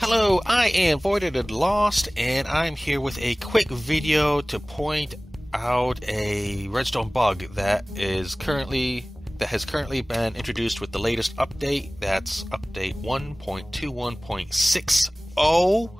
Hello, I am Voided and Lost, and I'm here with a quick video to point out a redstone bug that is currently that has currently been introduced with the latest update. That's update 1.21.60.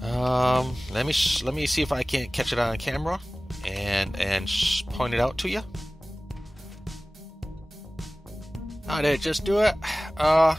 Um, let me let me see if I can't catch it on camera and and point it out to you. How did it just do it? Uh,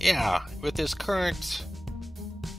yeah, with this current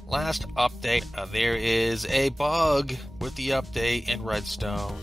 last update, uh, there is a bug with the update in Redstone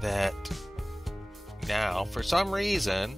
that now, for some reason,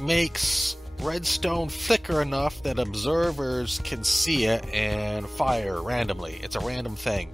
makes Redstone thicker enough that observers can see it and fire randomly. It's a random thing.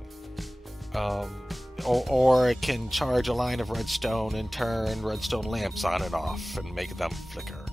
Um, or, or it can charge a line of redstone and turn redstone lamps on and off and make them flicker.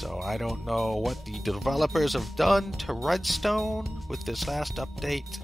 So I don't know what the developers have done to Redstone with this last update,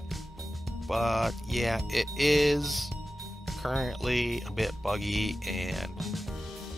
but yeah, it is currently a bit buggy and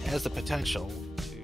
has the potential to,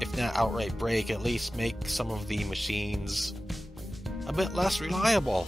if not outright break, at least make some of the machines a bit less reliable.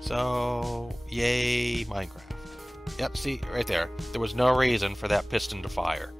So, yay, Minecraft. Yep, see, right there. There was no reason for that piston to fire.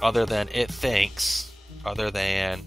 Other than it thinks, other than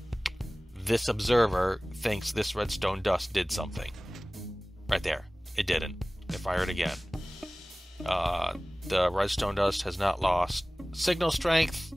this observer thinks this redstone dust did something. Right there. It didn't. It fired again. Uh, the redstone dust has not lost signal strength,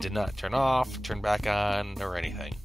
did not turn off, turn back on, or anything.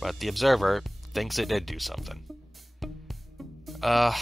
But the observer thinks it did do something. Uh,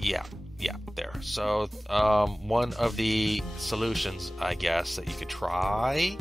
yeah, yeah, there. So, um, one of the solutions, I guess, that you could try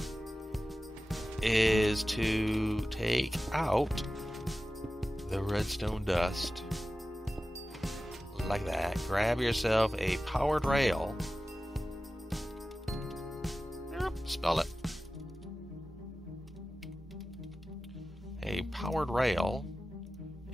is to take out the redstone dust like that. Grab yourself a powered rail. Yep, spell it. A powered rail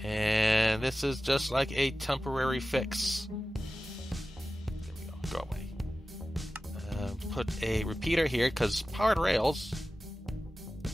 and this is just like a temporary fix. Go away. Uh, put a repeater here because powered rails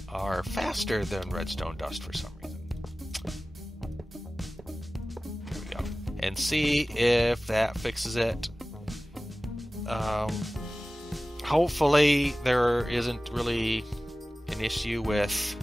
are faster than redstone dust for some reason. There we go. And see if that fixes it. Um, hopefully, there isn't really an issue with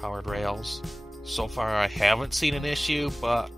powered rails so far I haven't seen an issue, but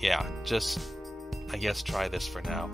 yeah, just I guess try this for now.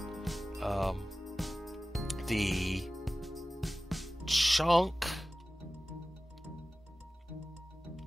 Um, the chunk,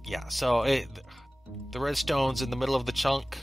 yeah. So it the redstone's in the middle of the chunk,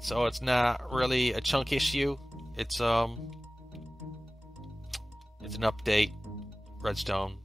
so it's not really a chunk issue. It's um, it's an update redstone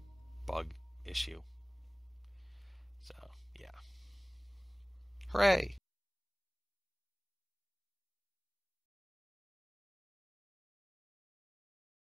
bug issue. So yeah, hooray!